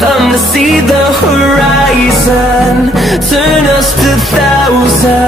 Them to see the horizon. Turn us to thousands